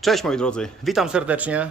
Cześć moi drodzy, witam serdecznie e,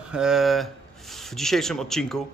w dzisiejszym odcinku.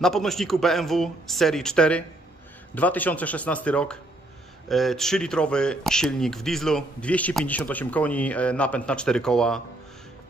Na podnośniku BMW serii 4 2016 rok 3-litrowy silnik w dieslu 258 koni, e, napęd na 4 koła,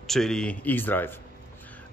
czyli X-Drive.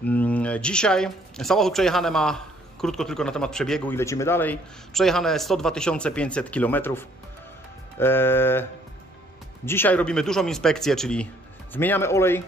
Mm, Dzisiaj samochód przejechany ma krótko tylko na temat przebiegu i lecimy dalej. Przejechane 102 500 km Dzisiaj robimy dużą inspekcję, czyli zmieniamy olej,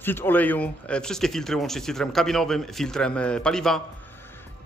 filtr oleju, e, wszystkie filtry łącznie z filtrem kabinowym, filtrem e, paliwa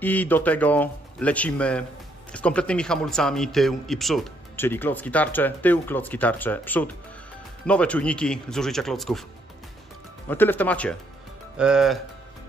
i do tego lecimy z kompletnymi hamulcami tył i przód, czyli klocki tarcze, tył, klocki tarcze, przód, nowe czujniki zużycia klocków. No tyle w temacie. E,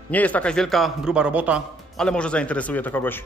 Nie jest jakaś wielka, gruba robota, ale może zainteresuje to kogoś,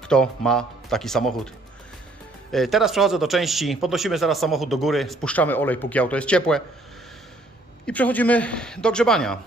kto ma taki samochód. E, Teraz przechodzę do części, podnosimy zaraz samochód do góry, spuszczamy olej, póki auto jest ciepłe i przechodzimy do grzebania.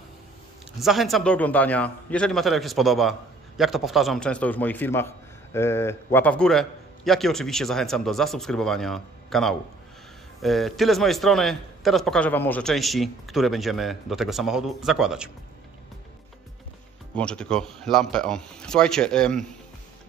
Zachęcam do oglądania. Jeżeli materiał się spodoba, jak to powtarzam często już w moich filmach, e, łapa w górę, jak i oczywiście zachęcam do zasubskrybowania kanału. E, Tyle z mojej strony. Teraz pokażę Wam może części, które będziemy do tego samochodu zakładać. Włączę tylko lampę. O. Słuchajcie,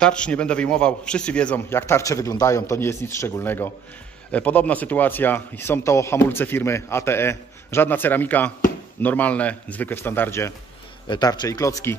tarcz nie będę wyjmował. Wszyscy wiedzą, jak tarcze wyglądają. To nie jest nic szczególnego. E, Podobna sytuacja. Są to hamulce firmy ATE. Żadna ceramika. Normalne, zwykłe w standardzie e, tarcze i klocki.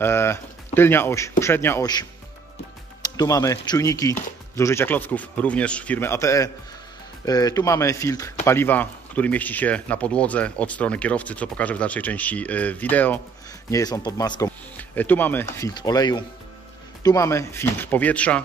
E, Tylnia oś, przednia oś. Tu mamy czujniki zużycia klocków, również firmy ATE. Tu mamy filtr paliwa, który mieści się na podłodze od strony kierowcy, co pokażę w dalszej części wideo. Nie jest on pod maską. Tu mamy filtr oleju, tu mamy filtr powietrza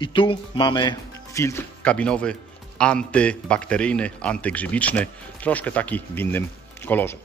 i tu mamy filtr kabinowy antybakteryjny, antygrzybiczny, troszkę taki w innym kolorze.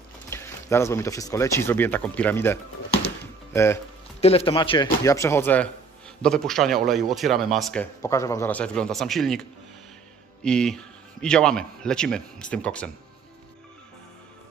Zaraz, bo mi to wszystko leci, zrobiłem taką piramidę. E, Tyle w temacie. Ja przechodzę do wypuszczania oleju, otwieramy maskę, pokażę Wam zaraz jak wygląda sam silnik i, i działamy, lecimy z tym koksem.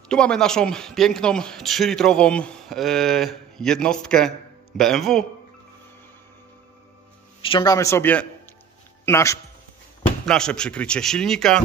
Tu mamy naszą piękną 3-litrową e, jednostkę BMW. Ściągamy sobie nasz, nasze przykrycie silnika,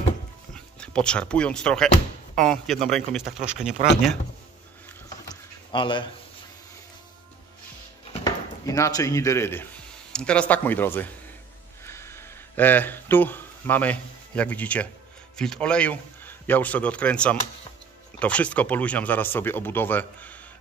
podszarpując trochę. O, jedną ręką jest tak troszkę nieporadnie, ale inaczej niderydy. I teraz tak, moi drodzy. E, tu mamy, jak widzicie, filtr oleju. Ja już sobie odkręcam to wszystko, poluźniam zaraz sobie obudowę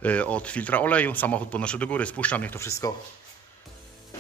e, od filtra oleju. Samochód podnoszę do góry, spuszczam, niech to wszystko,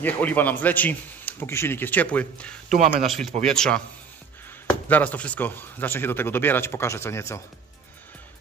niech oliwa nam zleci, póki silnik jest ciepły. Tu mamy nasz filtr powietrza. Zaraz to wszystko zacznę się do tego dobierać, pokażę co nieco.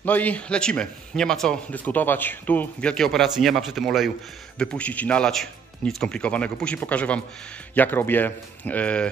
No i lecimy. Nie ma co dyskutować. Tu wielkiej operacji nie ma przy tym oleju. Wypuścić i nalać. Nic skomplikowanego. Później pokażę Wam, jak robię, e,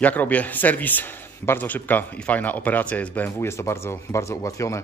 jak robię serwis. Bardzo szybka i fajna operacja jest BMW. Jest to bardzo, bardzo ułatwione.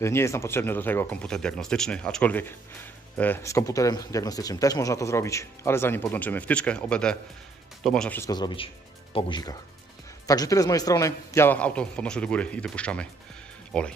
E, Nie jest nam potrzebny do tego komputer diagnostyczny, aczkolwiek z komputerem diagnostycznym też można to zrobić, ale zanim podłączymy wtyczkę OBD, to można wszystko zrobić po guzikach. Także tyle z mojej strony. Ja auto podnoszę do góry i wypuszczamy olej.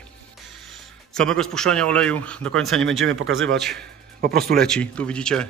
Samego spuszczania oleju do końca nie będziemy pokazywać. Po prostu leci. Tu widzicie,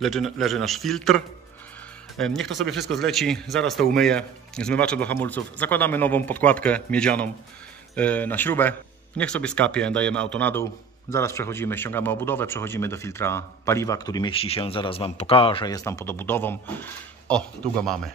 leży, leży nasz filtr. Em, Niech to sobie wszystko zleci. Zaraz to umyję. Zmywacze do hamulców. Zakładamy nową podkładkę miedzianą e, na śrubę. Niech sobie skapie. Dajemy auto na dół. Zaraz przechodzimy, ściągamy obudowę, przechodzimy do filtra paliwa, który mieści się, zaraz Wam pokażę, jest tam pod obudową. O, tu go mamy.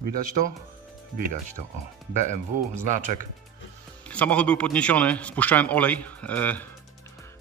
Widać to? Widać to. O, BMW, znaczek. Samochód był podniesiony, spuszczałem olej. E,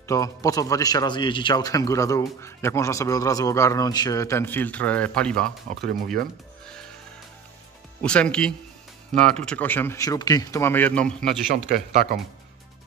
To po co 20 razy jeździć autem góra-dół, jak można sobie od razu ogarnąć e, ten filtr e, paliwa, o którym mówiłem. Ósemki na kluczyk 8 śrubki. Tu mamy jedną na dziesiątkę, taką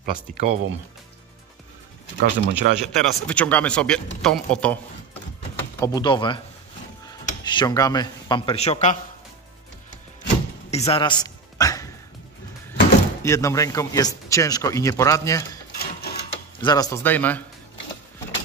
plastikową. W każdym bądź razie teraz wyciągamy sobie tą oto obudowę. Ściągamy pampersioka i zaraz jedną ręką jest ciężko i nieporadnie. Zaraz to zdejmę,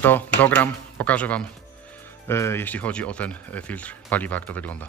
to dogram, pokażę Wam, e, jeśli chodzi o ten e, filtr paliwa, jak to wygląda.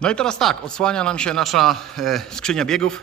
No i teraz tak, odsłania nam się nasza e, skrzynia biegów.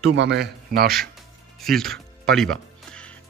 Tu mamy nasz filtr paliwa.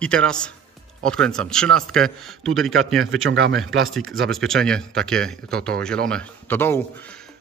I teraz Odkręcam trzynastkę. Tu delikatnie wyciągamy plastik, zabezpieczenie takie to, to zielone do dołu.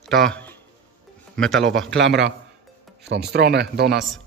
Ta metalowa klamra w tą stronę do nas.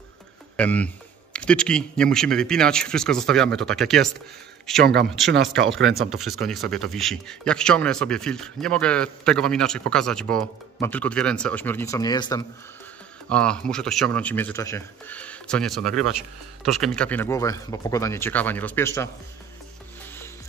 Wtyczki nie musimy wypinać, wszystko zostawiamy to tak jak jest. Ściągam trzynastka, odkręcam to wszystko, niech sobie to wisi. Jak ściągnę sobie filtr, nie mogę tego Wam inaczej pokazać, bo mam tylko dwie ręce, ośmiornicą nie jestem. A muszę to ściągnąć w międzyczasie co nieco nagrywać. Troszkę mi kapie na głowę, bo pogoda nieciekawa, nie rozpieszcza.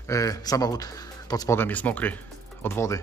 E, samochód pod spodem jest mokry od wody.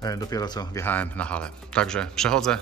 E, dopiero co wjechałem na halę. Także przechodzę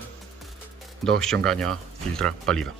do ściągania filtra paliwa.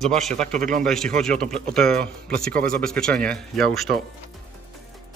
Zobaczcie, tak to wygląda, jeśli chodzi o to, o to plastikowe zabezpieczenie. Ja już to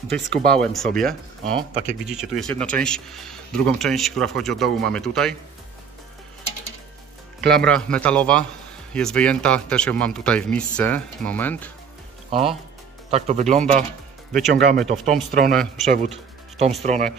wyskubałem sobie. O, tak jak widzicie, tu jest jedna część. Drugą część, która wchodzi od dołu, mamy tutaj. Klamra metalowa jest wyjęta, też ją mam tutaj w misce. Moment. O, tak to wygląda. Wyciągamy to w tą stronę, przewód w tą stronę.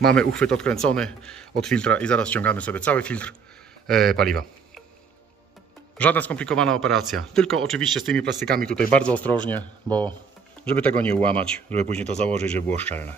Mamy uchwyt odkręcony od filtra i zaraz ściągamy sobie cały filtr e, paliwa. Żadna skomplikowana operacja, tylko oczywiście z tymi plastikami tutaj bardzo ostrożnie, bo żeby tego nie ułamać, żeby później to założyć, żeby było szczelne.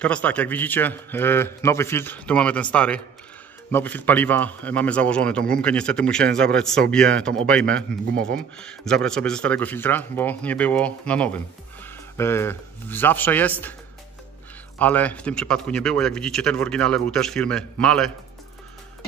Teraz tak, jak widzicie, e, nowy filtr, tu mamy ten stary, nowy filtr paliwa, e, mamy założony tą gumkę, niestety musiałem zabrać sobie tą obejmę gumową, zabrać sobie ze starego filtra, bo nie było na nowym. E, Zawsze jest, ale w tym przypadku nie było, jak widzicie ten w oryginale był też firmy Male,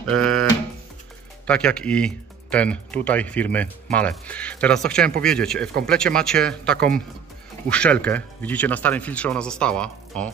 E, tak jak i ten tutaj firmy Male. Teraz co chciałem powiedzieć, w komplecie macie taką uszczelkę, widzicie na starym filtrze ona została, o,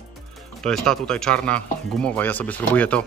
to jest ta tutaj czarna, gumowa, ja sobie spróbuję to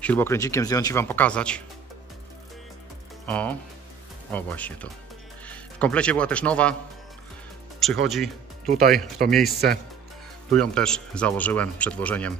śrubokręcikiem zdjąć i Wam pokazać. O, o właśnie to. W komplecie była też nowa, przychodzi tutaj w to miejsce, tu ją też założyłem przed włożeniem.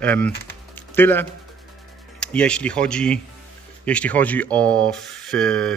Em, tyle jeśli chodzi, jeśli chodzi o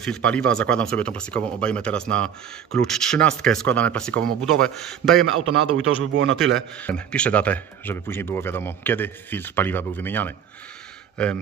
filtr paliwa, zakładam sobie tą plastikową obejmę teraz na klucz 13, składamy plastikową obudowę, dajemy auto na dół i to już by było na tyle. Piszę datę, żeby później było wiadomo, kiedy filtr paliwa był wymieniany.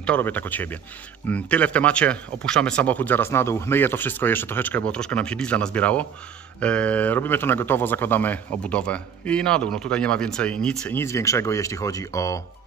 To robię tak od siebie. Mm, Tyle w temacie. Opuszczamy samochód zaraz na dół. Myję to wszystko jeszcze troszeczkę, bo troszkę nam się diesla nazbierało. E, robimy to na gotowo, zakładamy obudowę i na dół. No tutaj nie ma więcej nic, nic większego, jeśli chodzi o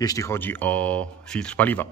jeśli chodzi o filtr paliwa.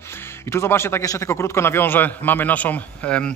I tu zobaczcie, tak jeszcze tylko krótko nawiążę. Mamy naszą em,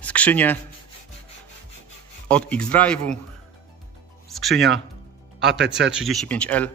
skrzynię od X-Drive'u. Skrzynia ATC 35L.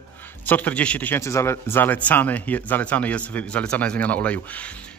Co 40 tysięcy zale, zalecany, je, zalecany jest, zalecana jest wymiana oleju.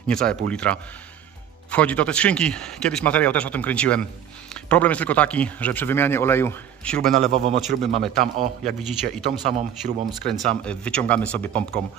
Niecałe pół litra. Wchodzi do tej skrzynki. Kiedyś materiał też o tym kręciłem. Problem jest tylko taki, że przy wymianie oleju śrubę nalewową od śruby mamy tam, o, jak widzicie, i tą samą śrubą skręcam, wyciągamy sobie pompką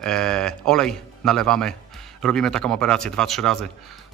e, olej, nalewamy. Robimy taką operację 2-3 razy,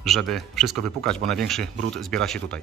żeby wszystko wypukać, bo największy brud zbiera się tutaj.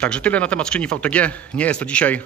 Także tyle na temat skrzyni VTG. Nie jest to dzisiaj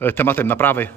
e, tematem naprawy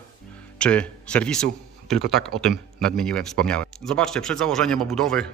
czy serwisu, tylko tak o tym nadmieniłem, wspomniałem. Zobaczcie, przed założeniem obudowy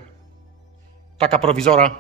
taka prowizora.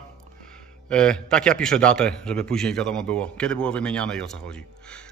E, Tak ja piszę datę, żeby później wiadomo było, kiedy było wymieniane i o co chodzi.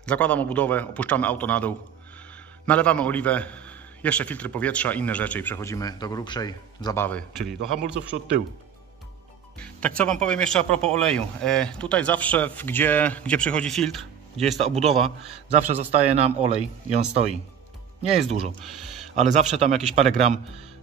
Zakładam obudowę, opuszczamy auto na dół, nalewamy oliwę, jeszcze filtry powietrza, inne rzeczy i przechodzimy do grubszej zabawy, czyli do hamulców przód tył. Tak co Wam powiem jeszcze a propos oleju. E, tutaj zawsze, gdzie, gdzie przychodzi filtr, gdzie jest ta obudowa, zawsze zostaje nam olej i on stoi. Nie jest dużo, ale zawsze tam jakieś parę gram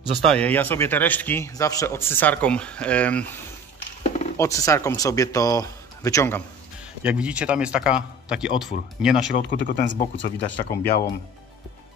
zostaje. Ja sobie te resztki zawsze odsysarką, odsysarką sobie to wyciągam. Jak widzicie, tam jest taka, taki otwór. Nie na środku, tylko ten z boku, co widać taką białą,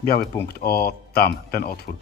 biały punkt. O, tam, ten otwór.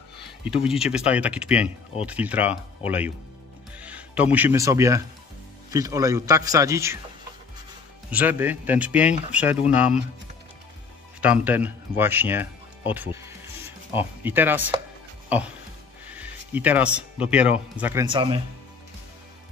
I tu widzicie, wystaje taki czpień od filtra oleju. To musimy sobie filtr oleju tak wsadzić, żeby ten czpień wszedł nam w tamten właśnie otwór. O, i teraz, o, i teraz dopiero zakręcamy.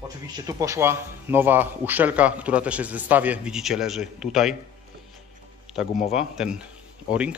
Oczywiście tu poszła nowa uszczelka, która też jest w zestawie. Widzicie, leży tutaj. Ta gumowa, ten o-ring.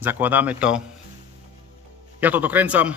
Zakładamy to. Ja to dokręcam.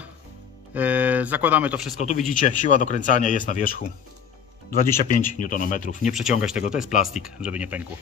Yy, zakładamy to wszystko. Tu widzicie, siła dokręcania jest na wierzchu. 25 Nm. Nie przeciągać tego, to jest plastik, żeby nie pękło.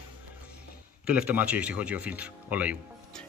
Tyle w temacie, jeśli chodzi o filtr oleju.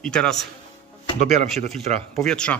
I teraz dobieram się do filtra powietrza.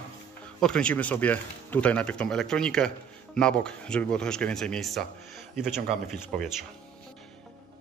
Odkręcimy sobie tutaj najpierw tą elektronikę na bok, żeby było troszeczkę więcej miejsca i wyciągamy filtr powietrza.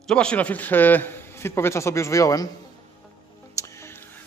Zobaczcie, no filtr, e, filtr powietrza sobie już wyjąłem.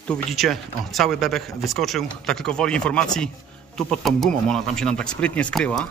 Tu widzicie, o, cały bebek wyskoczył, tak tylko woli informacji, tu pod tą gumą, ona tam się nam tak sprytnie skryła.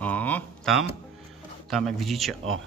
O, tam, tam jak widzicie, o.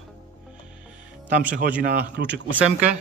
Tam przychodzi na kluczyk ósemkę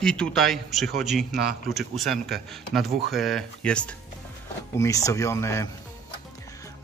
i tutaj przychodzi na kluczyk ósemkę. Na dwóch e, jest umiejscowiony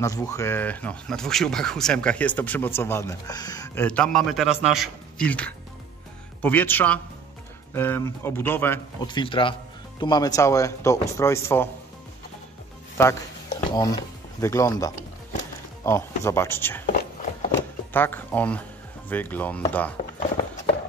na dwóch, e, no, na dwóch śrubach ósemkach jest to przymocowane. E, Tam mamy teraz nasz filtr powietrza, obudowę od filtra. Tu mamy całe to ustrojstwo. Tak on wygląda. O, zobaczcie. Tak on wygląda.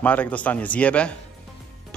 Marek dostanie zjebę.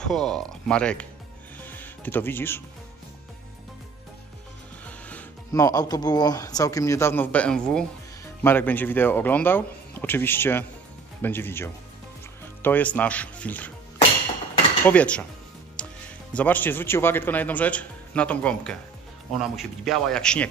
Po, Marek, ty to widzisz? No, auto było całkiem niedawno w BMW. Marek będzie wideo oglądał. Oczywiście będzie widział. To jest nasz filtr powietrza. Zobaczcie, zwróćcie uwagę tylko na jedną rzecz. Na tą gąbkę. Ona musi być biała jak śnieg.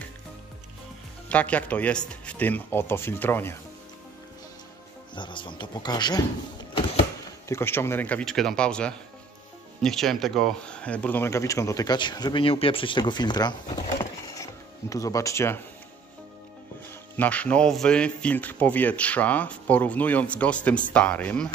Tak jak to jest w tym oto filtronie. Zaraz Wam to pokażę. Tylko ściągnę rękawiczkę, dam pauzę. Nie chciałem tego e, brudną rękawiczką dotykać, żeby nie upieprzyć tego filtra. I tu zobaczcie nasz nowy filtr powietrza, porównując go z tym starym,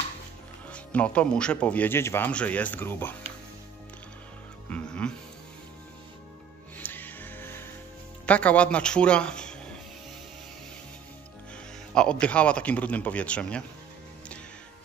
no to muszę powiedzieć Wam, że jest grubo. Mhm. Taka ładna czwóra, a oddychała takim brudnym powietrzem, nie?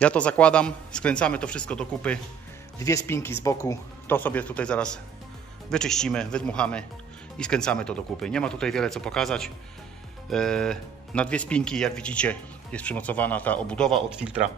Ja to zakładam, skręcamy to wszystko do kupy, dwie spinki z boku, to sobie tutaj zaraz wyczyścimy, wydmuchamy i skręcamy to do kupy. Nie ma tutaj wiele co pokazać. E, Na dwie spinki, jak widzicie, jest przymocowana ta obudowa od filtra.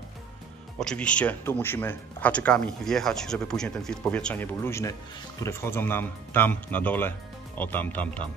Oczywiście tu musimy haczykami wjechać, żeby później ten filtr powietrza nie był luźny, które wchodzą nam tam na dole, o tam, tam, tam.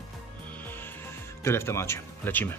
Tyle w temacie. Lecimy.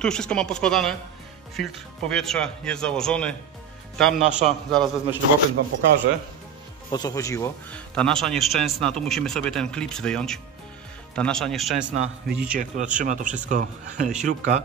Tu już wszystko mam poskładane. Filtr powietrza jest założony. Tam nasza, zaraz wezmę śrubokręt, Wam pokażę o co chodziło. Ta nasza nieszczęsna, tu musimy sobie ten klips wyjąć. Ta nasza nieszczęsna, widzicie, która trzyma to wszystko, śrubka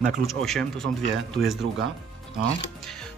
na klucz 8, tu są dwie, tu jest druga. O.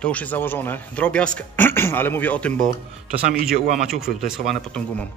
To już jest założone. Drobiazg, ale mówię o tym, bo czasami idzie ułamać uchwyt, tutaj schowane pod tą gumą.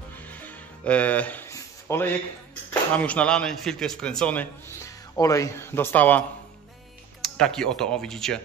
E, olejek mam już nalany, filtr jest wkręcony. Olej dostała taki oto, o widzicie,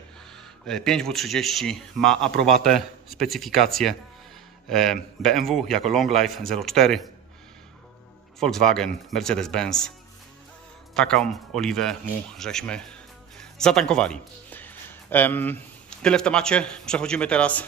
e, 5W30 ma aprobatę, specyfikację e, BMW jako Long Life 04 Volkswagen, Mercedes-Benz. Taką oliwę mu żeśmy zatankowali. Tyle w temacie. Przechodzimy teraz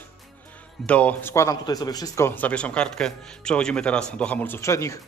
do. Składam tutaj sobie wszystko, zawieszam kartkę. Przechodzimy teraz do hamulców przednich.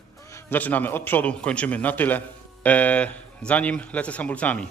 Zaczynamy od przodu, kończymy na tyle. E, zanim lecę z hamulcami,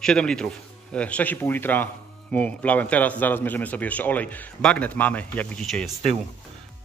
7 litrów, e, 6,5 litra mu wlałem teraz. Zaraz mierzymy sobie jeszcze olej. Bagnet mamy, jak widzicie, jest z tyłu.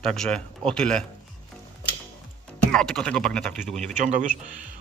Także o tyle no, tylko tego bagneta ktoś długo nie wyciągał już.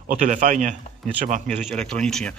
O tyle fajnie, nie trzeba mierzyć elektronicznie.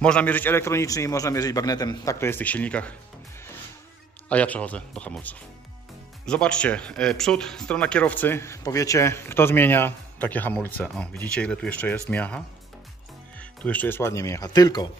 Można mierzyć elektronicznie i można mierzyć bagnetem. Tak to jest w tych silnikach. A ja przechodzę do hamulców. Zobaczcie, e, przód, strona kierowcy. Powiecie, kto zmienia takie hamulce. O, widzicie ile tu jeszcze jest miacha? Tu jeszcze jest ładnie miacha. Tylko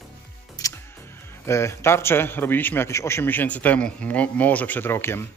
e, tarcze robiliśmy jakieś 8 miesięcy temu, mo może przed rokiem.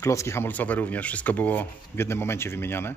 Klocki hamulcowe również, wszystko było w jednym momencie wymieniane.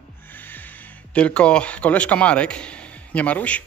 Tylko koleżka Marek, nie Maruś,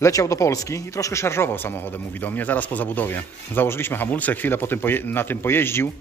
leciał do Polski i troszkę szarżował samochodem, mówi do mnie, zaraz po zabudowie. Założyliśmy hamulce, chwilę po tym na tym pojeździł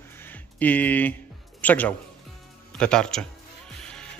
i przegrzał te tarcze.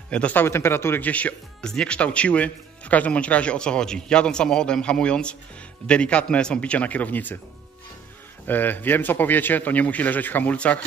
E, Dostały temperatury, gdzieś się zniekształciły. W każdym bądź razie o co chodzi? Jadąc samochodem, hamując, delikatne są bicia na kierownicy. E, Wiem, co powiecie, to nie musi leżeć w hamulcach,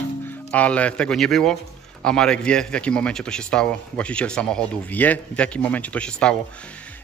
ale tego nie było, a Marek wie, w jakim momencie to się stało. Właściciel samochodu wie, w jakim momencie to się stało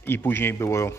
i później było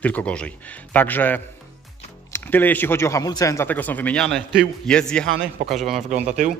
tylko gorzej. Także tyle jeśli chodzi o hamulce, dlatego są wymieniane. Tył jest zjechany, pokażę Wam jak wygląda tył.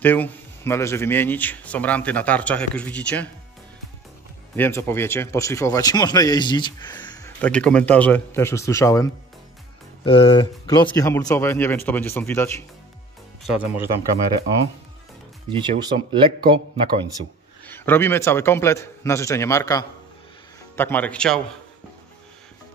Tył należy wymienić, są ranty na tarczach, jak już widzicie. Wiem, co powiecie, poszlifować można jeździć. Takie komentarze też już słyszałem. E, klocki hamulcowe, nie wiem czy to będzie stąd widać. Wsadzę może tam kamerę, o. Widzicie, już są lekko na końcu. Robimy cały komplet na życzenie Marka. Tak Marek chciał,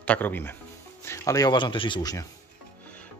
tak robimy. Ale ja uważam też i słusznie.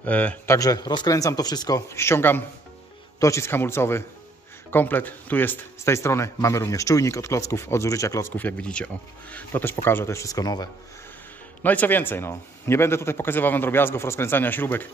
E, także rozkręcam to wszystko, ściągam docisk hamulcowy, komplet. Tu jest z tej strony mamy również czujnik od klocków, od zużycia klocków, jak widzicie. O, to też pokażę, to jest wszystko nowe. No i co więcej, no, nie będę tutaj pokazywał wam drobiazgów rozkręcania śrubek.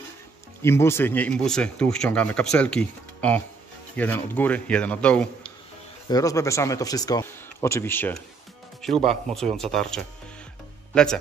Imbusy, nie imbusy, tu ściągamy kapselki. O, jeden od góry, jeden od dołu. Rozbebeszamy to wszystko. Oczywiście śruba mocująca tarczę. Lecę.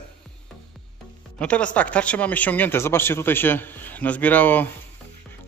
No teraz tak, tarcze mamy ściągnięte. Zobaczcie, tutaj się nazbierało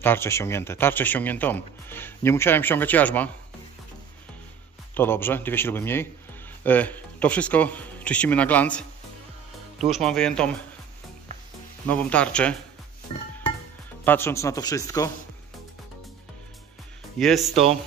tarcze ściągnięte, tarcze ściągniętą. Nie musiałem ściągać jarzma. To dobrze, dwie śruby mniej. E, to wszystko czyścimy na glanc. Tu już mam wyjętą nową tarczę. Patrząc na to wszystko, jest to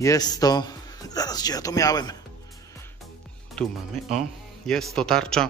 jest to zaraz gdzie ja to miałem? Tu mamy, o jest to tarcza.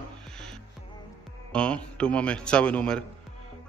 O, tu mamy cały numer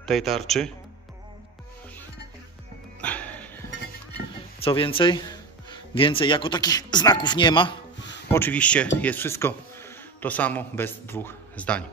tej tarczy. Co więcej więcej jako takich znaków nie ma. Oczywiście jest wszystko to samo bez dwóch zdań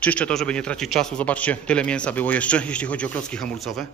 czyszczę to, żeby nie tracić czasu zobaczcie, tyle mięsa było jeszcze jeśli chodzi o klocki hamulcowe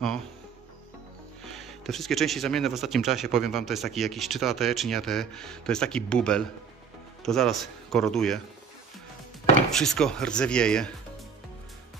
o. Te wszystkie części zamienne w ostatnim czasie, powiem Wam, to jest taki jakiś, czy to ATE, czy nie ATE, to jest taki bubel. To zaraz koroduje. Wszystko rdzewieje.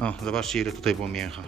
O, zobaczcie ile tutaj było mięcha.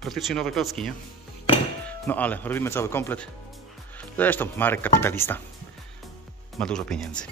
Praktycznie nowe klocki, nie? No ale robimy cały komplet. Zresztą Marek kapitalista. Ma dużo pieniędzy.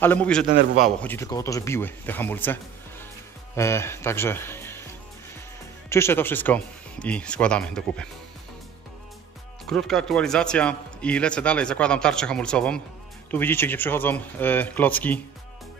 Ale mówi, że denerwowało. Chodzi tylko o to, że biły te hamulce. E, także czyszczę to wszystko i składamy do kupy. Krótka aktualizacja i lecę dalej. Zakładam tarczę hamulcową. Tu widzicie, gdzie przychodzą e, klocki.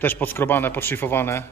Też podskrobane, podszlifowane.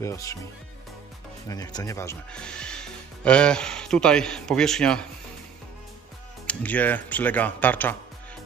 Wyostrz mi. No nie chcę, nieważne. E, tutaj powierzchnia, gdzie przylega tarcza,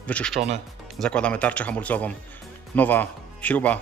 wyczyszczone. Zakładamy tarczę hamulcową. Nowa śruba.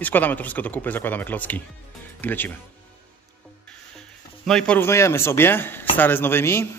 I składamy to wszystko do kupy, zakładamy klocki i lecimy. No i porównujemy sobie stare z nowymi.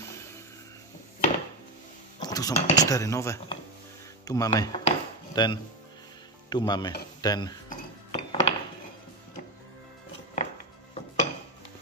Tu są cztery nowe. Tu mamy ten. Tu mamy ten.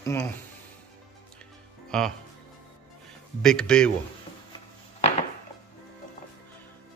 No. A. Byk było.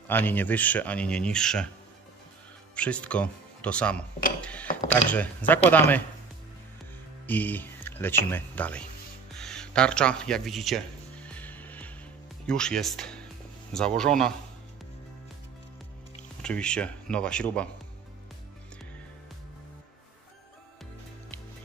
Ani nie wyższe, ani nie niższe. Wszystko to samo. Także zakładamy i lecimy dalej. Tarcza, jak widzicie, już jest założona. Oczywiście nowa śruba.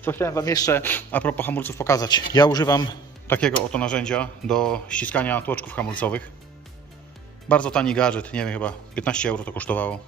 Co chciałem Wam jeszcze a propos hamulców pokazać. Ja używam takiego oto narzędzia do ściskania tłoczków hamulcowych. Bardzo tani gadżet, nie wiem, chyba 15 euro to kosztowało.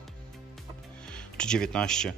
Czy 19.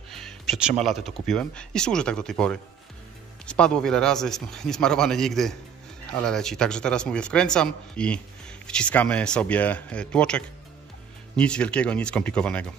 Przed trzema laty to kupiłem i służy tak do tej pory. Spadło wiele razy, nie smarowany nigdy, ale leci. Także teraz mówię, wkręcam i wciskamy sobie e, tłoczek. Nic wielkiego, nic skomplikowanego.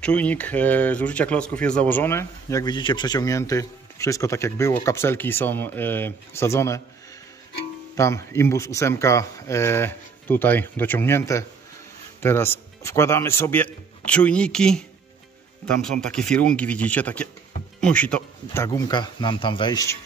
Czujnik e, zużycia klocków jest założony. Jak widzicie, przeciągnięty. Wszystko tak jak było. Kapselki są e, wsadzone. Tam imbus ósemka tutaj dociągnięte. Teraz wkładamy sobie czujniki. Tam są takie firungi, widzicie, takie musi to ta gumka nam tam wejść.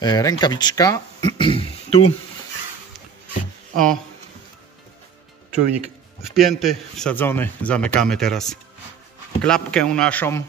E, rękawiczka. tu o czujnik wpięty, wsadzony. Zamykamy teraz klapkę naszą.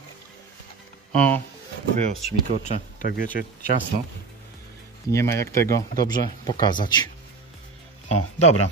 O, wyostrz mi kocze. Tak wiecie, ciasno. I nie ma jak tego dobrze pokazać. O, dobra.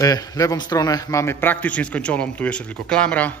E, lewą stronę mamy praktycznie skończoną. Tu jeszcze tylko klamra.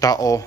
Ta o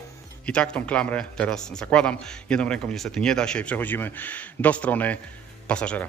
i tak tą klamrę teraz zakładam. Jedną ręką niestety nie da się i przechodzimy do strony pasażera.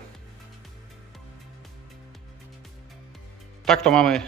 Tak to mamy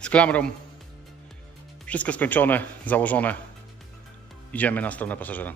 z klamrą. Wszystko skończone, założone. Idziemy na stronę pasażera.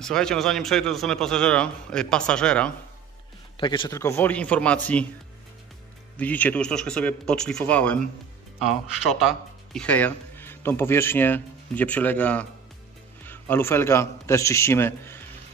Słuchajcie, no zanim przejdę do strony pasażera, yy, pasażera tak jeszcze tylko woli informacji. Widzicie, tu już troszkę sobie podszlifowałem a szczota i heja, tą powierzchnię, gdzie przylega Alufelga też czyścimy,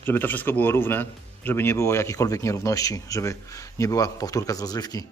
żeby to wszystko było równe, żeby nie było jakichkolwiek nierówności, żeby nie była powtórka z rozrywki.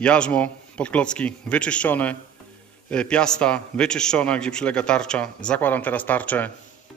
Jarzmo, podklocki wyczyszczone, e, piasta wyczyszczona, gdzie przylega tarcza. Zakładam teraz tarczę,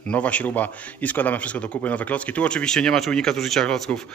nowa śruba i składamy wszystko do kupy, nowe klocki. Tu oczywiście nie ma czujnika zużycia klocków.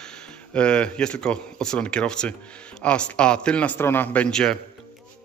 E, jest tylko od strony kierowcy, a, a tylna strona będzie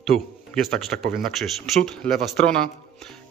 tu. Jest tak, że tak powiem, na krzyż. Przód, lewa strona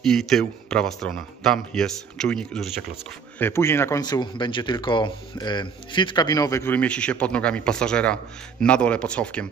i tył, prawa strona. Tam jest czujnik zużycia klocków. E, Później na końcu będzie tylko e, filtr kabinowy, który mieści się pod nogami pasażera na dole pod schowkiem.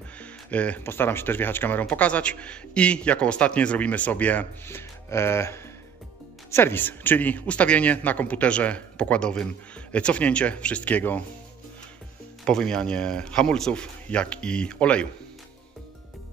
Postaram się też wjechać kamerą pokazać. I jako ostatnie zrobimy sobie serwis, czyli ustawienie na komputerze pokładowym, cofnięcie wszystkiego po wymianie hamulców, jak i oleju.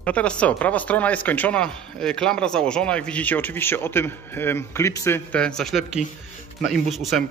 No teraz co? Prawa strona jest skończona, y, klamra założona. Jak widzicie, oczywiście o tym ym, klipsy, te zaślepki na Imbus 8,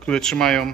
które trzymają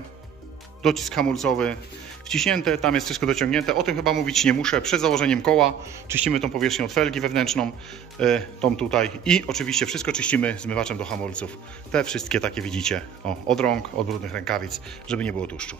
docisk hamulcowy wciśnięte, tam jest wszystko dociągnięte. O tym chyba mówić nie muszę. Przed założeniem koła czyścimy tą powierzchnię od felgi wewnętrzną, y, tą tutaj i oczywiście wszystko czyścimy zmywaczem do hamulców. Te wszystkie takie widzicie, o, od rąk, od brudnych rękawic, żeby nie było tłuszczu.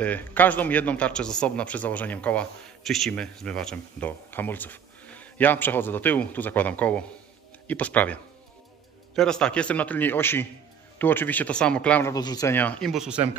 Y, Każdą jedną tarczę z osobna przed założeniem koła czyścimy zmywaczem do hamulców. Ja przechodzę do tyłu, tu zakładam koło i po sprawie. Teraz tak, jestem na tylnej osi. Tu oczywiście to samo, klamra do zrzucenia, imbus 8.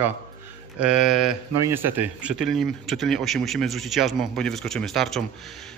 E, No i niestety przy, tylnym, przy tylnej osi musimy zrzucić jarzmo, bo nie wyskoczymy z tarczą.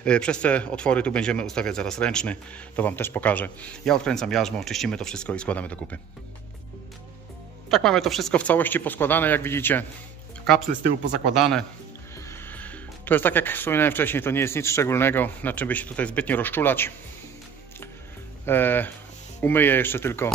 E, Przez te otwory tu będziemy ustawiać zaraz ręczny, to Wam też pokażę. Ja odkręcam jarzmo, czyścimy to wszystko i składamy do kupy. Tak mamy to wszystko w całości poskładane, jak widzicie. Kapsle z tyłu pozakładane. To jest tak jak wspominałem wcześniej, to nie jest nic szczególnego, na czym by się tutaj zbytnio rozczulać. E, umyję jeszcze tylko.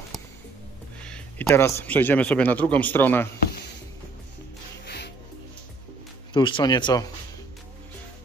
I teraz przejdziemy sobie na drugą stronę. Tu już co nieco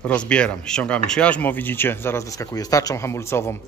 rozbieram. Ściągam już jarzmo, widzicie, zaraz wyskakuje z tarczą hamulcową.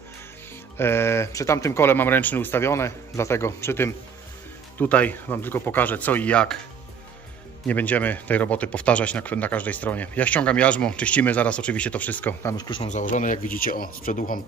E, przy tamtym kole mam ręczny ustawione, dlatego przy tym tutaj Wam tylko pokażę co i jak. Nie będziemy tej roboty powtarzać na, na każdej stronie. Ja ściągam jarzmo, czyścimy zaraz oczywiście to wszystko. Tam już klucz mam jak widzicie, o, z przeduchą.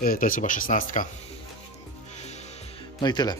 E, To jest chyba szesnastka. No i tyle.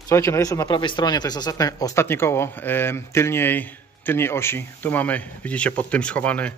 Słuchajcie, no jestem na prawej stronie, to jest ostatnie, ostatnie koło e, tylniej, tylniej osi. Tu mamy, widzicie, pod tym schowany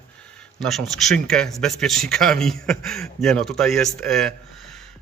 naszą skrzynkę z bezpiecznikami. Nie no, tutaj jest e,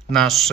nasz,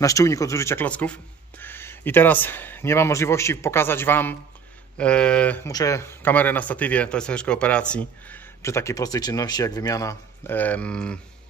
nasz czujnik od zużycia klocków. I teraz nie mam możliwości pokazać Wam. E, muszę kamerę na statywie, to jest troszeczkę operacji przy takiej prostej czynności jak wymiana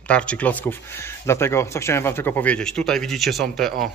tarczy klocków. Dlatego co chciałem Wam tylko powiedzieć. Tutaj widzicie są te o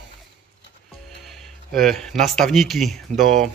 e, nastawniki do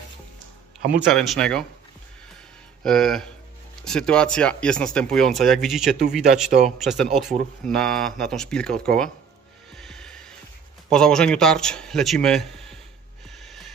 hamulca ręcznego. E, sytuacja jest następująca. Jak widzicie, tu widać to przez ten otwór na, na tą szpilkę od koła. Po założeniu tarcz lecimy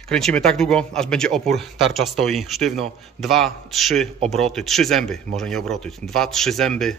Kręcimy tak długo, aż będzie opór, tarcza stoi sztywno. Dwa, trzy obroty, trzy zęby, może nie obroty, dwa, trzy zęby,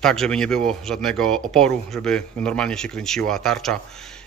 tak żeby nie było żadnego oporu, żeby normalnie się kręciła tarcza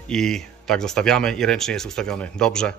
i tak zostawiamy i ręcznie jest ustawiony dobrze,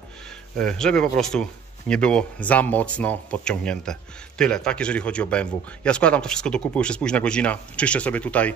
e, żeby po prostu nie było za mocno podciągnięte. Tyle, tak jeżeli chodzi o BMW. Ja składam to wszystko do kupy, już jest późna godzina, czyszczę sobie tutaj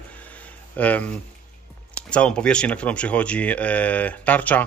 em, całą powierzchnię, na którą przychodzi e, tarcza,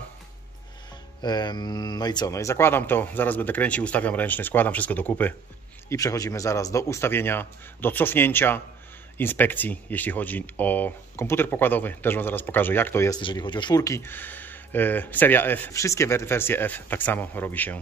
No i co? No i zakładam to, zaraz będę kręcił, ustawiam ręczny, składam wszystko do kupy i przechodzimy zaraz do ustawienia, do cofnięcia inspekcji, jeśli chodzi o komputer pokładowy. Też Wam zaraz pokażę, jak to jest, jeżeli chodzi o czwórki. E, Seria F, wszystkie wer- wersje F, tak samo robi się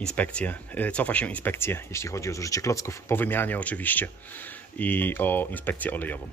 inspekcje, e, cofa się inspekcje, jeśli chodzi o zużycie klocków, po wymianie oczywiście i o inspekcję olejową.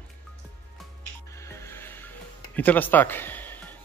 I teraz tak,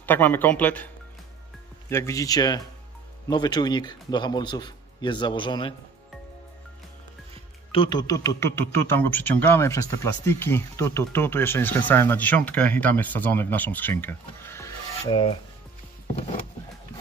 tak mamy komplet. Jak widzicie, nowy czujnik do hamulców jest założony. Tu, tu, tu, tu, tu, tu, tu, tam go przyciągamy przez te plastiki. Tu, tu, tu, tu jeszcze nie skręcałem na dziesiątkę i tam jest wsadzony w naszą skrzynkę. E,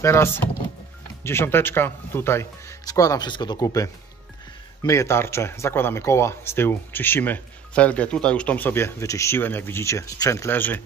teraz dziesiąteczka tutaj. Składam wszystko do kupy. Myję tarczę, zakładamy koła z tyłu, czyścimy felgę. Tutaj już tą sobie wyczyściłem, jak widzicie, sprzęt leży.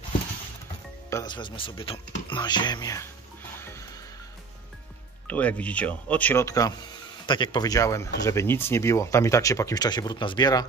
Teraz wezmę sobie to na ziemię. Tu jak widzicie od środka, tak jak powiedziałem, żeby nic nie biło. Tam i tak się po jakimś czasie brudna zbiera,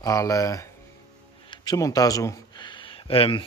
ale przy montażu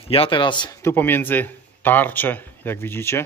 ja teraz tu pomiędzy tarczę, jak widzicie,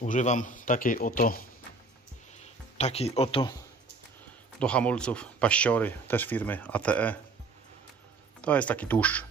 używam takiej oto takiej oto do hamulców paściory, też firmy ATE. To jest taki tłuszcz.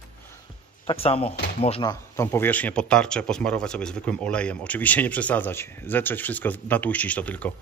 Tak samo można tą powierzchnię pod tarczę posmarować sobie zwykłym olejem. Oczywiście nie przesadzać, zetrzeć wszystko, natłuścić to tylko,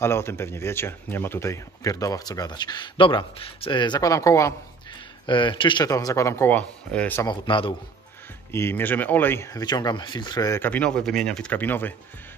ale o tym pewnie wiecie. Nie ma tutaj o pierdołach co gadać. Dobra, e, zakładam koła, e, czyszczę to, zakładam koła, e, samochód na dół. I mierzymy olej, wyciągam filtr kabinowy, wymieniam filtr kabinowy,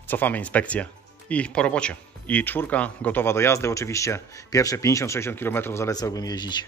cofamy inspekcję. I po robocie. I czwórka gotowa do jazdy oczywiście. Pierwsze 50-60 km zalecałbym jeździć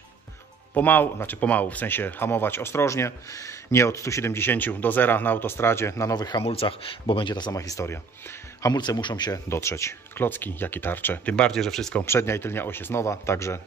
pomału, znaczy pomału, w sensie hamować ostrożnie, nie od 170 do zera na autostradzie, na nowych hamulcach, bo będzie ta sama historia. Hamulce muszą się dotrzeć, klocki, jak i tarcze. Tym bardziej, że wszystko, przednia i tylnia oś jest nowa, także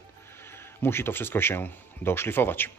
musi to wszystko się doszlifować.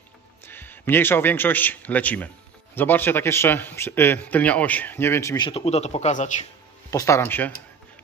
Mniejsza o większość, lecimy. Zobaczcie tak jeszcze, y, tylnia oś, nie wiem czy mi się to uda to pokazać, postaram się.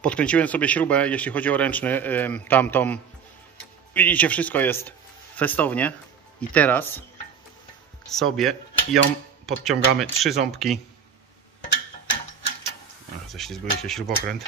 Podkręciłem sobie śrubę, jeśli chodzi o ręczny, tamtą. Widzicie, wszystko jest festownie. I teraz sobie ją podciągamy trzy ząbki. Ześlizguje się śrubokręt.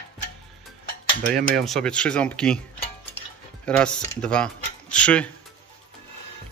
Dajemy ją sobie trzy ząbki. Raz, dwa, trzy.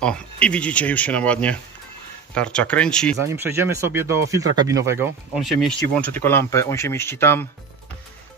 O, i widzicie, już się nam ładnie tarcza kręci. Zanim przejdziemy sobie do filtra kabinowego, on się mieści, włączę tylko lampę, on się mieści tam.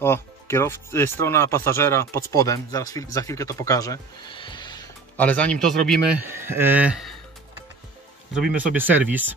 O, kierowcy, strona pasażera pod spodem, zaraz za chwilkę to pokażę. Ale zanim to zrobimy, e, zrobimy sobie serwis.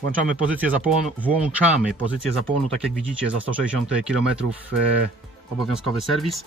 Włączamy pozycję zapłonu, włączamy pozycję zapłonu, tak jak widzicie, za 160 km e, obowiązkowy serwis.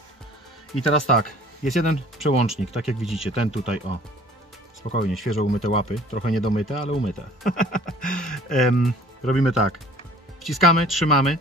I teraz tak, jest jeden przełącznik, tak jak widzicie, ten tutaj, o. Spokojnie, świeżo umyte łapy, trochę niedomyte, ale umyte. robimy tak, wciskamy, trzymamy,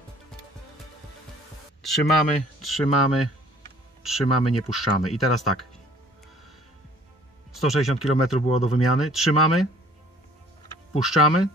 trzymamy, trzymamy, trzymamy, nie puszczamy. I teraz tak, 160 km było do wymiany. Trzymamy, puszczamy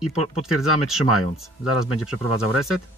i po potwierdzamy trzymając. Zaraz będzie przeprowadzał reset.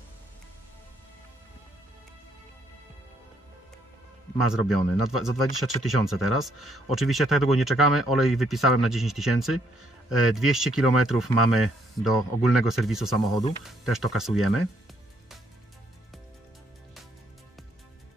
Ma zrobiony. Na, za 23 tysiące teraz. Oczywiście tak długo nie czekamy. Olej wypisałem na 10 tysięcy. 200 km mamy do ogólnego serwisu samochodu. Też to kasujemy.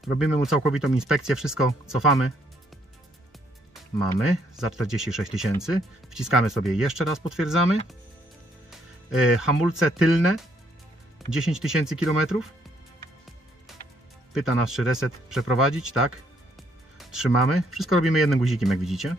Robimy mu całkowitą inspekcję. Wszystko cofamy mamy za 46 tysięcy. Wciskamy sobie jeszcze raz, potwierdzamy. E, hamulce tylne 10 tysięcy kilometrów. Pyta nas, czy reset przeprowadzić. Tak. Trzymamy. Wszystko robimy jednym guzikiem, jak widzicie.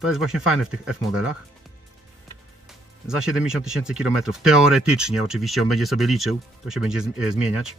To jest właśnie fajne w tych F-modelach. Za 70 tysięcy kilometrów. Teoretycznie, oczywiście on będzie sobie liczył. To się będzie e, zmieniać.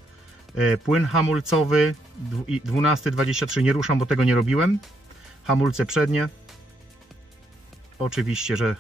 E, płyn hamulcowy 12-23 nie ruszam, bo tego nie robiłem hamulce przednie. Oczywiście, że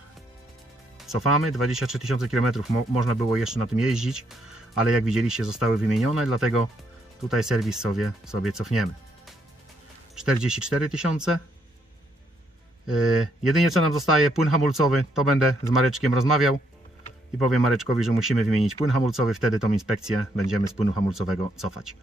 cofamy. 23 tysiące km mo można było jeszcze na tym jeździć, ale jak widzieliście zostały wymienione, dlatego tutaj serwis sobie, sobie cofniemy. 44 tysiące. Yy, jedynie co nam zostaje, płyn hamulcowy, to będę z Mareczkiem rozmawiał i powiem Mareczkowi, że musimy wymienić płyn hamulcowy, wtedy tą inspekcję będziemy z płynu hamulcowego cofać.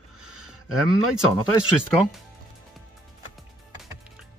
No i co, no to jest wszystko.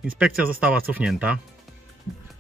Inspekcja została cofnięta.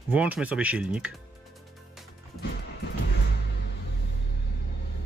Włączmy sobie silnik.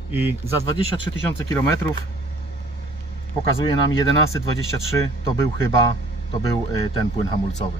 I za 23 tysiące kilometrów pokazuje nam 11,23 to był chyba to był y, ten płyn hamulcowy.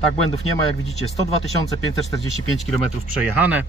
Tak błędów nie ma, jak widzicie 102 545 km przejechane.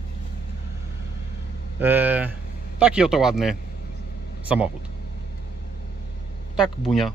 E, taki oto ładny samochód. Tak bunia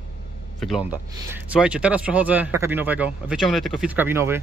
wygląda. Słuchajcie, teraz przechodzę do kabinowego, wyciągnę tylko filtr kabinowy,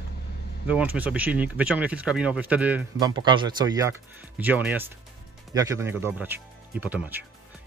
wyłączmy sobie silnik, wyciągnę filtr kabinowy, wtedy Wam pokażę co i jak, gdzie on jest, jak się do niego dobrać i po temacie.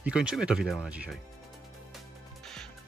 I kończymy to wideo na dzisiaj.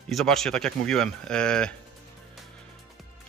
I zobaczcie, tak jak mówiłem, e,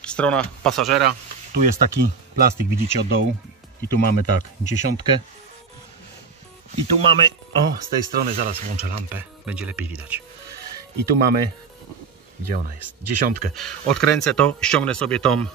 strona pasażera, tu jest taki plastik, widzicie od dołu i tu mamy tak, dziesiątkę i tu mamy, o z tej strony zaraz włączę lampę, będzie lepiej widać. I tu mamy gdzie ona jest? Dziesiątkę. Odkręcę to, ściągnę sobie tą,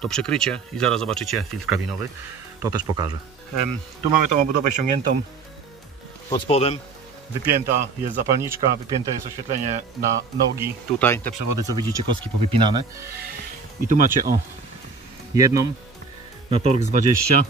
to przykrycie i zaraz zobaczycie filtr kabinowy. To też pokażę. tu mamy tą obudowę ściągniętą pod spodem. Wypięta jest zapalniczka, wypięte jest oświetlenie na nogi. Tutaj te przewody, co widzicie, kostki powypinane. I tu macie o jedną na Torx 20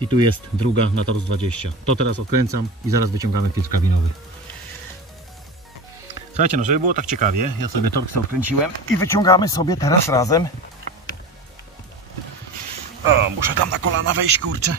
i tu jest druga na Torx 20. To teraz odkręcam i zaraz wyciągamy filtr kabinowy. Słuchajcie, no żeby było tak ciekawie, ja sobie torkstor kręciłem i wyciągamy sobie teraz razem O, muszę tam na kolana wejść, kurczę.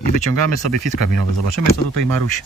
I wyciągamy sobie filtr kabinowy. Zobaczymy, co tutaj Maruś.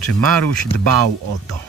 Czy Maruś dbał o to?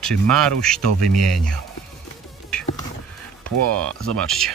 Czy Maruś to wymieniał? Pło, zobaczcie.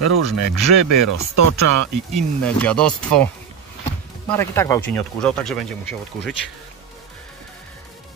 Różne grzyby, roztocza i inne dziadostwo. Marek i tak w aucie nie odkurzał, także będzie musiał odkurzyć.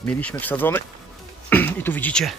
Mieliśmy wsadzony i tu widzicie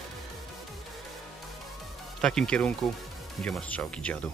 w takim kierunku, gdzie ma strzałki dziadu.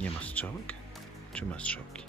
Nie ma strzałek? Czy ma strzałki?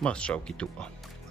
Ma strzałki tu, o.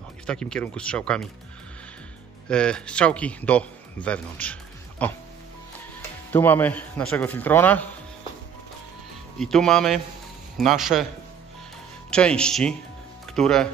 o I w takim kierunku strzałkami e, strzałki do wewnątrz. O. Tu mamy naszego filtrona i tu mamy nasze części, które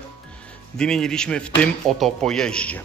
wymieniliśmy w tym oto pojeździe.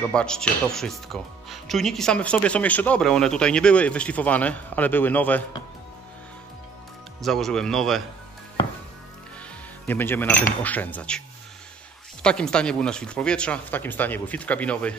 Zobaczcie to wszystko. Czujniki same w sobie są jeszcze dobre, one tutaj nie były wyszlifowane, ale były nowe. Założyłem nowe. Nie będziemy na tym oszczędzać. W takim stanie był nasz filtr powietrza, w takim stanie był filtr kabinowy,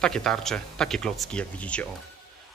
takie tarcze, takie klocki, jak widzicie, o.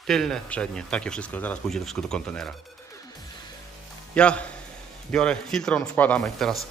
Tylne, przednie, takie wszystko, zaraz pójdzie to wszystko do kontenera. Ja biorę filtron, wkładamy teraz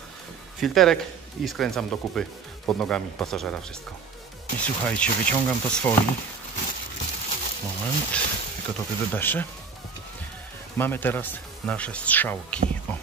filterek i skręcam do kupy pod nogami pasażera wszystko. I słuchajcie, wyciągam to z folii. Moment, tylko to wybeszę. Mamy teraz nasze strzałki. O.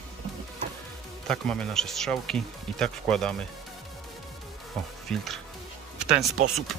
Tak mamy nasze strzałki i tak wkładamy o, filtr w ten sposób.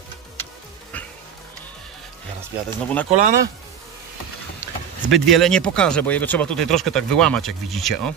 Zaraz wjadę znowu na kolana. Zbyt wiele nie pokażę, bo jego trzeba tutaj troszkę tak wyłamać, jak widzicie. O.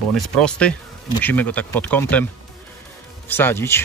Bo on jest prosty. Musimy go tak pod kątem wsadzić.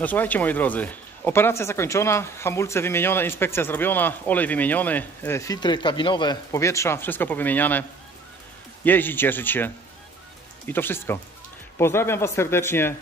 No słuchajcie moi drodzy, operacja zakończona, hamulce wymienione, inspekcja zrobiona, olej wymieniony, e, filtry kabinowe, powietrza, wszystko powymieniane. Jeździć, cieszyć się i to wszystko. Pozdrawiam Was serdecznie,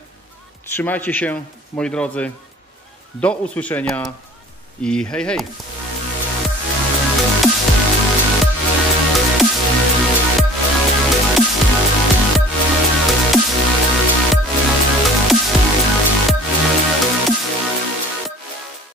trzymajcie się moi drodzy, do usłyszenia i hej hej!